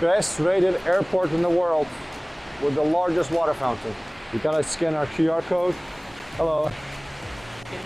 best rated airport in the world with the largest water fountain. We gotta scan our QR code. Hello. You?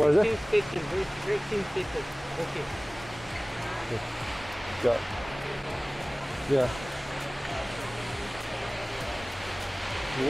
What is it? Okay. Yeah. Yeah.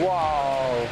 Wow.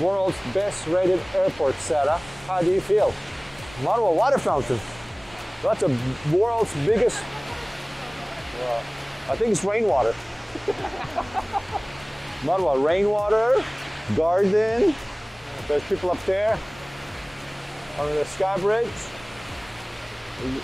World's best rated airport, Sarah. How do you feel? Marwa water fountain. That's the world's biggest. Wow. I think it's rainwater. Marwa, rainwater, garden. There's people up there on the sky bridge.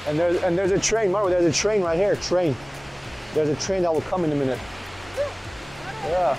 And there's and there's a train, Marwa, there's a train right here, train. There's a train that will come in a minute. Yeah.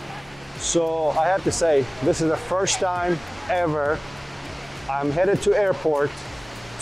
So I have to say, this is the first time ever I'm headed to airport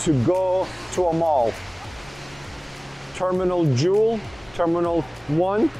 to go to a mall. Terminal Jewel, Terminal 1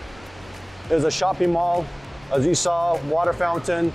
is a shopping mall. As you saw, water fountain.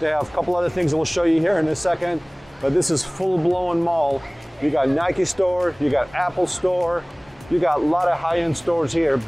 They have a couple other things that we'll show you here in a second. But this is full-blown mall. You got Nike store, you got Apple store, you got a lot of high-end stores here.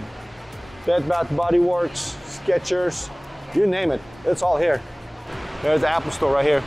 Bed Bath Body Works, Skechers, you name it, it's all here. There's the Apple store right here.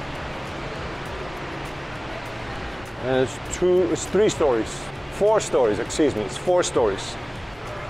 And it's two, it's three stories, four stories, excuse me, it's four stories.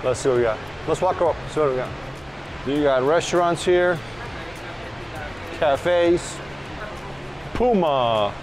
Let's see what we got. Let's walk up, see what we got. You got restaurants here, cafes, Puma.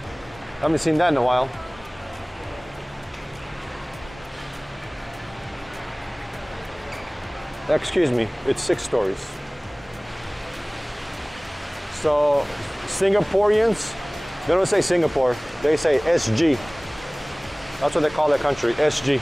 Haven't seen that in a while. Excuse me, it's six stories. So Singaporeans, they don't say Singapore, they say SG. That's what they call their country, SG.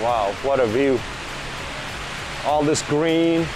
Wow, what a view. All this green,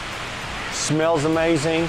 smells amazing.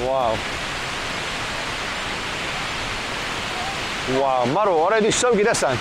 Wow. Wow, Marwa, already so good son.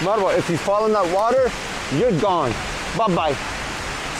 Marwa, if you fall in that water, you're gone. Bye-bye.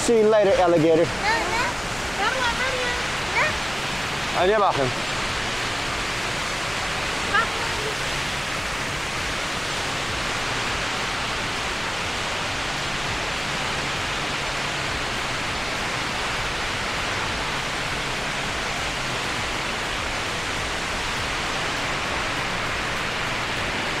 See you later, alligator. Hadi bakın. What do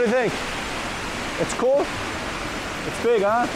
What do you think? It's cool? It's big, huh?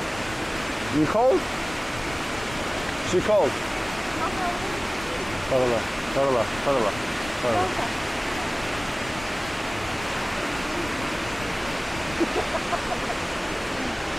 You cold? She cold?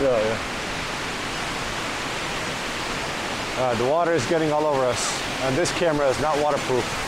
Yeah, yeah. Uh, the water is getting all over us, and this camera is not waterproof.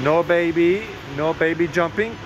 No baby, no baby jumping.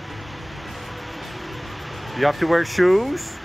You have to wear shoes.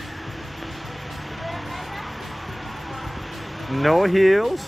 No heels.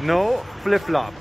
No flip-flops.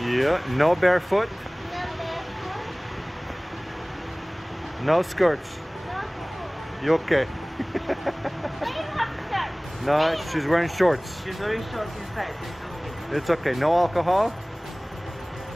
Yeah, no barefoot. No skirts. You okay? No, she's wearing shorts. She's very short inside. It's okay. It's okay. No alcohol.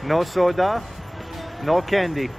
No soda. No candy.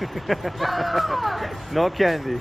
no candy.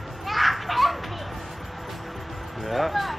Yeah.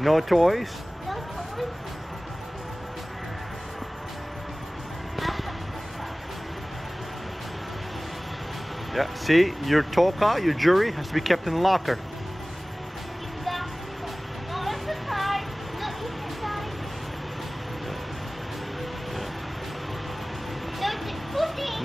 No toys? No toys. Yeah. See, your toka, your jewelry has to be kept in the locker.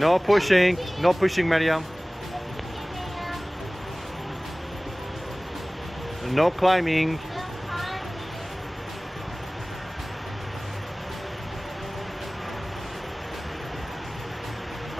No pushing. No pushing, Mariam. No climbing.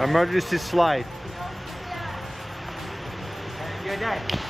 Emergency slide.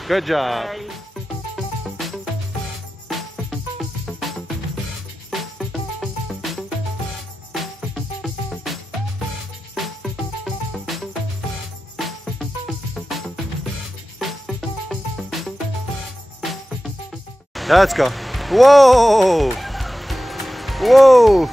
Good job. Bye. Let's go. Whoa! Whoa!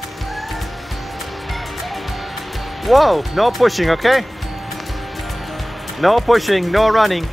Whoa! No pushing, okay? No pushing, no running.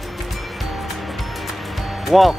Walk.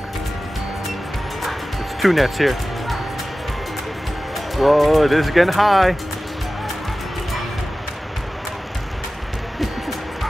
It's two nets here. Whoa, this is getting high.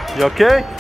you okay?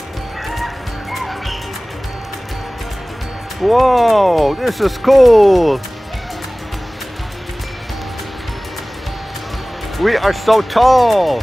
Whoa, this is cool. We are so tall.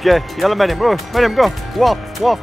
Okay, yellow medium, bro. Medium, go. Walk, walk,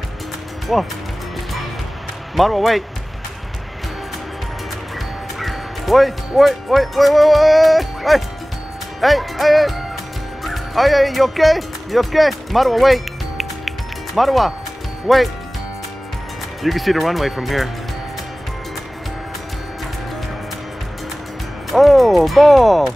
walk. Marwa, wait. Wait, wait, wait, wait, wait, wait, wait. Hey, hey, hey. Hey, hey, you okay? You okay? Marwa, wait. Marwa, wait. You can see the runway from here. Oh, ball!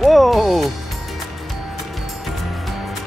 Whoa!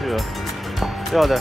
Yeah. Ja, där.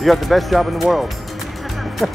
you got the best job in the world. Du?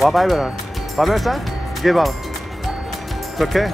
Vad behöver du? Give up. It's okay.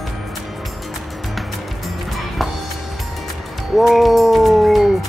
Whoa!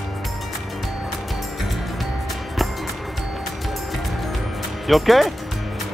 You okay?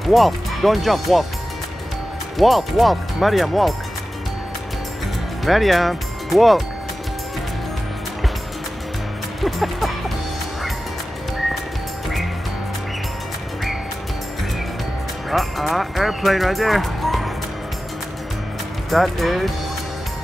Walk. Don't jump. Walk. Walk. Walk. Mariam, walk. Mariam, walk. Uh-uh, right there. That is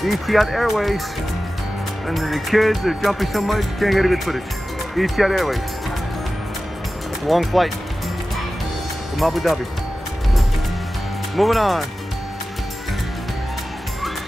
Etihad Airways. And the kids are jumping so much, can't get a good footage. Etihad Airways. It's a long flight from Abu Dhabi. Moving on.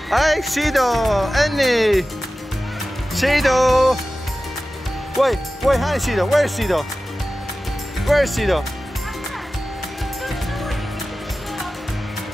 Hi, Sido, Annie. Sido. Wait, wait, hi, Sido. Where's Sido? Where's Sido?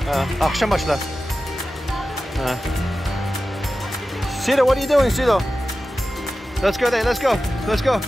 Ha, akşam başlar. Ha. Sido, what are you doing, Sido? Let's go there, let's go, let's go.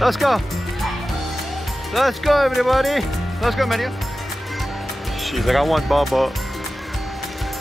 Let's go. Let's go, everybody. Let's go, Maria. She's like, I want Baba.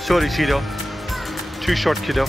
Sorry, Sido. Too short, kiddo.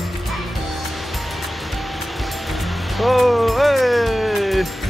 Oh, hey!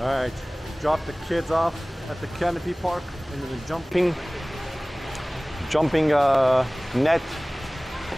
All right, drop the kids off at the canopy park into the jumping, jumping uh, net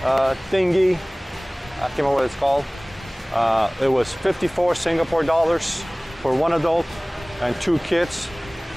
uh, thingy. I can't remember what it's called. Uh, it was 54 Singapore dollars for one adult and two kids,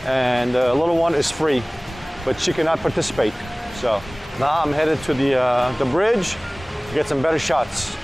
and the little one is free, but she cannot participate. So now I'm headed to the uh, the bridge to get some better shots.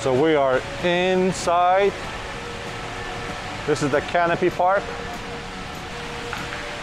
So we are inside. This is the canopy park.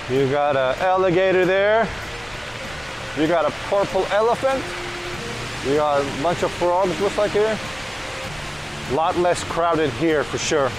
You got an alligator there. You got a purple elephant. You got a bunch of frogs, looks like here. A lot less crowded here for sure,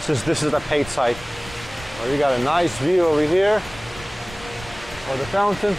since this is the paid site. Oh, you got a nice view over here of the fountain.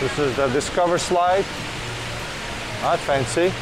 This is the Discover slide. Not fancy.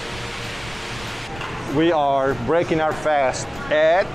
We are breaking our fast at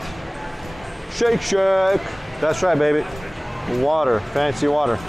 Shake Shack. That's right, baby. Water, fancy water.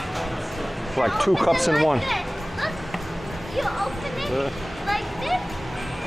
Like two cups in one. You open it Uh. like this,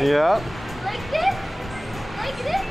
Yeah. like this, like this,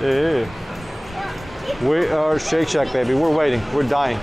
and Yeah. then yeah. We are Shake Shack, baby. We're waiting. We're dying.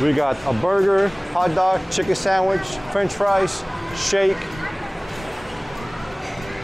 We got a burger, hot dog, chicken sandwich, french fries, shake.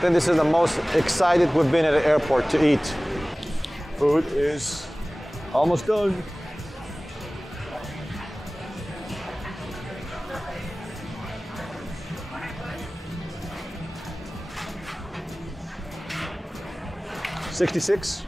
Then this is the most excited we've been at the airport to eat. Food is almost done. Sixty-six.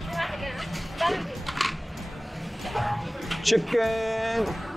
Chicken.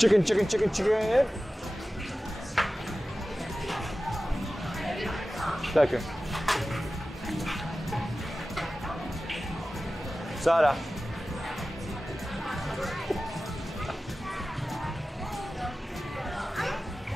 Chicken, chicken, chicken, chicken. Thank you. Sara.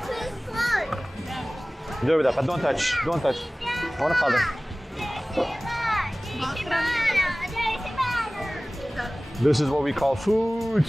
Please close. Do that, but don't touch. Don't touch. I want to father. This is what we call food.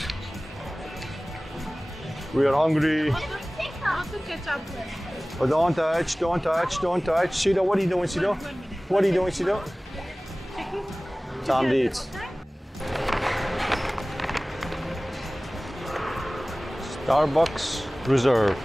We are hungry. But don't touch, don't touch, don't touch. Sido, what are you doing, Sido? What are you doing, Sido? Tom Dietz. Starbucks Reserve.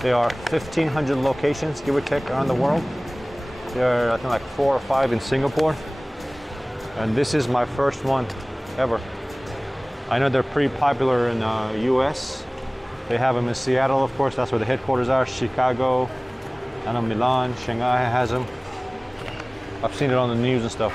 There are 1,500 locations, give or take, around the world. There are, I think, like four or five in Singapore. And this is my first one ever. I know they're pretty popular in uh, US. They have them in Seattle, of course, that's where the headquarters are. Chicago, I know Milan, Shanghai has them. I've seen it on the news and stuff.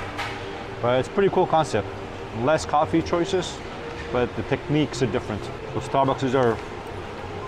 But it's a pretty cool concept. Less coffee choices, but the techniques are different. So Starbucks Reserve.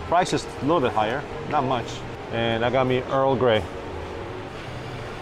Price is a little bit higher, not much. And I got me Earl Grey.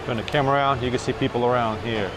Turn the camera around, you can see people around here.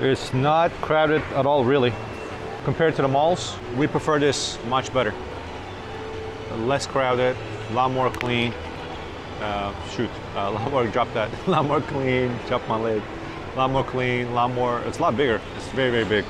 It's not crowded at all, really. Compared to the malls, we prefer this much better. Less crowded, a lot more clean. Uh, shoot, a lot more, drop that. A lot more clean, drop my leg. A lot more clean, a lot more, it's a lot bigger. It's very, very big.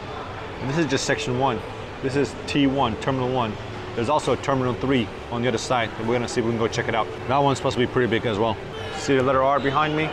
And this is just section one. This is T1, Terminal 1. There's also Terminal 3 on the other side. We're gonna see if we can go check it out. That one's supposed to be pretty big as well. See the letter R behind me?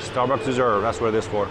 Starbucks Reserve, that's what it is for.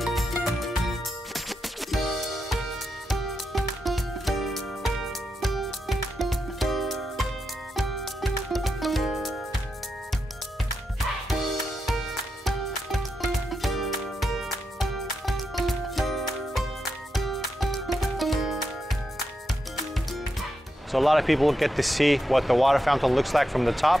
Lot of people get to see what the water fountain looks like from the top.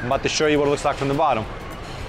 I'm about to show you what it looks like from the bottom.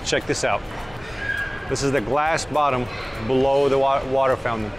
Check this out. This is the glass bottom below the wa- water fountain.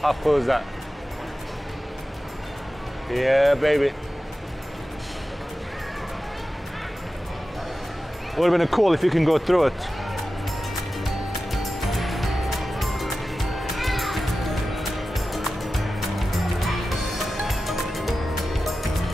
How cool is that? Yeah, baby. Would have been cool if you can go through it.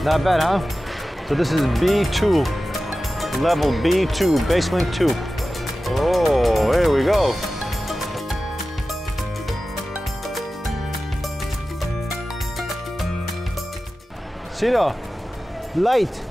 Not bad, huh? So this is B2, level B2, basement 2. Oh, here we go. See the light.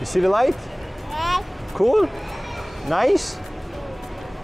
You see the light? Cool? Nice?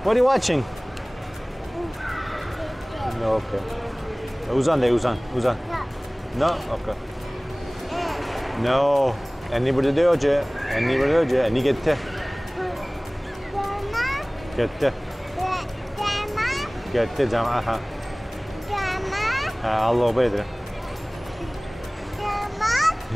What are you watching? No, okay. Uh, uzan de uzan, uzan. No, okay. No. Enni burada diyor hoca. Enni burada diyor hoca. Enni gitti. Gitti. Gitti cama ha. Ha Allah baydır.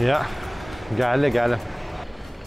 Yeah. Geldi geldi.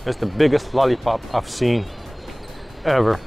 It's the biggest lollipop I've seen ever. I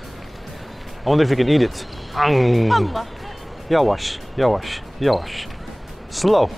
wonder if you can eat it. Allah. Yavaş, yavaş, yavaş. Slow.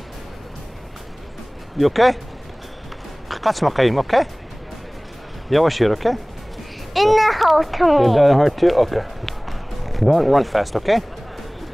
You okay? Kaçma kayım, okay? Yavaş yürü, okay? In the house to It doesn't hurt you? Okay. Don't run fast, okay?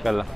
Bella.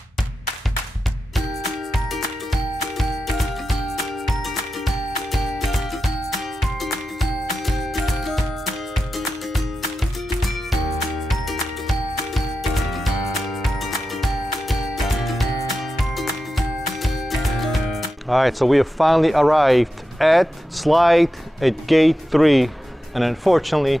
All right, so we have finally arrived at slide at gate three, and unfortunately,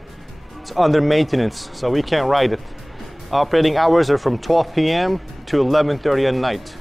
it's under maintenance, so we can't ride it. Operating hours are from 12 p.m. to 11:30 at night.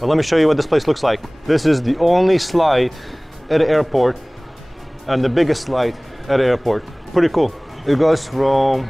But let me show you what this place looks like. This is the only slide at the airport, and the biggest slide at the airport. Pretty cool. It goes from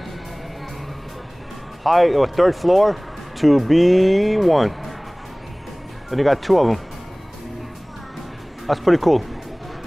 high or third floor to B1. And you got two of them. That's pretty cool.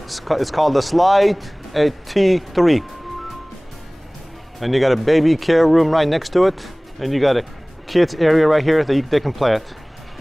It's, ca- it's called the Slide at T3. And you got a baby care room right next to it. And you got a kids area right here that you, they can play at.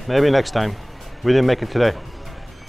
Maybe next time. We didn't make it today.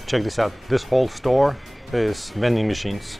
Check this out. This whole store is vending machines.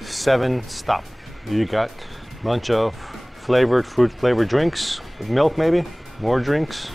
Seven stop. You got a bunch of flavored fruit flavored drinks with milk maybe. More drinks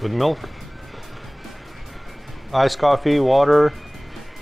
with milk iced coffee, water,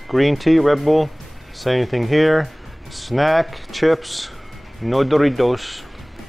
green tea, Red Bull. Same thing here. Snack, chips, no Doritos,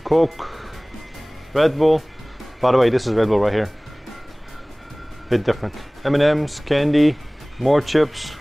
Coke, Red Bull. By the way, this is Red Bull right here. Bit different. M&M's, candy, more chips,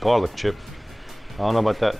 garlic chip. I don't know about that.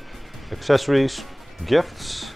Accessories, gifts.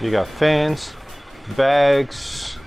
You got fans, bags,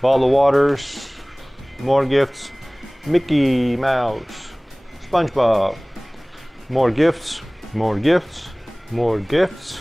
bottle of waters, more gifts. Mickey Mouse, SpongeBob. More gifts, more gifts, more gifts.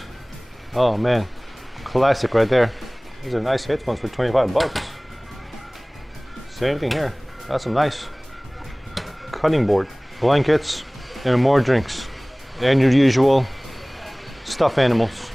Oh man, classic right there. These are nice headphones for 25 bucks. Same thing here. Got some nice cutting board, blankets, and more drinks. And your usual stuffed animals.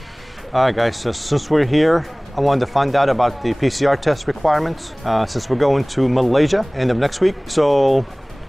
All right, guys, so since we're here, I wanted to find out about the PCR test requirements uh, since we're going to Malaysia end of next week. So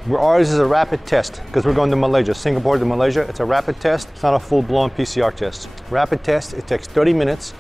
ours is a rapid test because we're going to Malaysia, Singapore to Malaysia. It's a rapid test. It's not a full-blown PCR test. Rapid test, it takes 30 minutes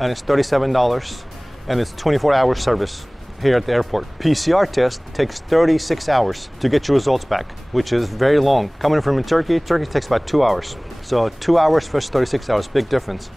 and it's $37 and it's 24 hour service here at the airport. PCR test takes 36 hours to get your results back, which is very long. Coming from Turkey, Turkey takes about two hours. So two hours versus 36 hours, big difference.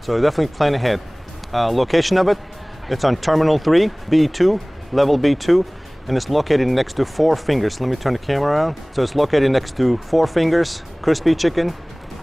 So definitely plan ahead. Uh, location of it, it's on Terminal 3, B2, level B2, and it's located next to Four Fingers. Let me turn the camera around. So it's located next to Four Fingers, Crispy Chicken,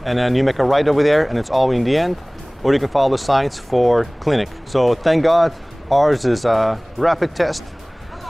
and then you make a right over there and it's all in the end, or you can follow the signs for clinic. So thank God ours is a rapid test.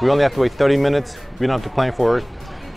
We only have to wait 30 minutes. We don't have to plan for it.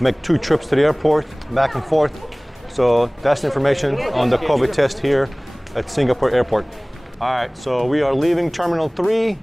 Make two trips to the airport, back and forth. So that's information on the COVID test here at Singapore Airport. All right, so we are leaving Terminal 3,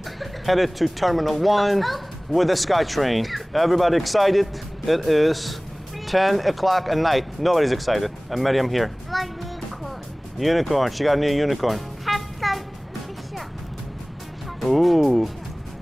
headed to Terminal 1 with the SkyTrain. Everybody excited? It is 10 o'clock at night. Nobody's excited. And Miriam here. My unicorn. Unicorn, she got a new unicorn. Have some bishop. Ooh,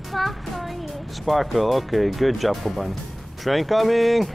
Sparkly. sparkle. Okay, good job, Kobani. Train coming.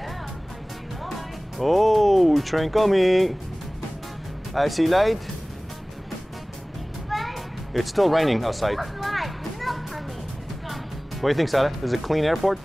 Oh, train coming. I see light. It's still raining outside. Right, no coming. What do you think, Sarah? Is it clean airport?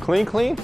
Clean, clean?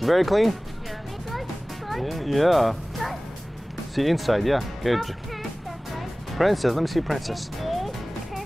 Very clean? Yeah. yeah. See inside, yeah. Good. Princess, let me see princess.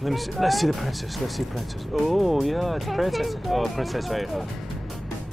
Let me see. Let's see the princess. Let's see princess. Oh yeah, it's princess. Oh, princess right here.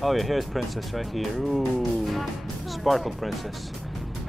Oh yeah, here's princess right here. Ooh, sparkle princess.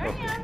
Okay.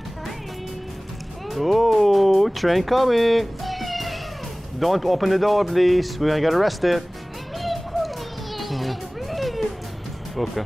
Oh, train coming. Don't open the door, please. We're gonna get arrested. Hmm. Okay.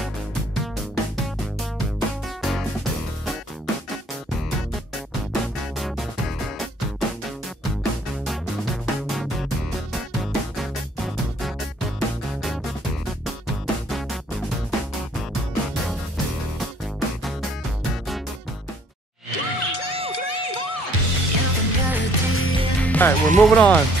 All right, we're moving on.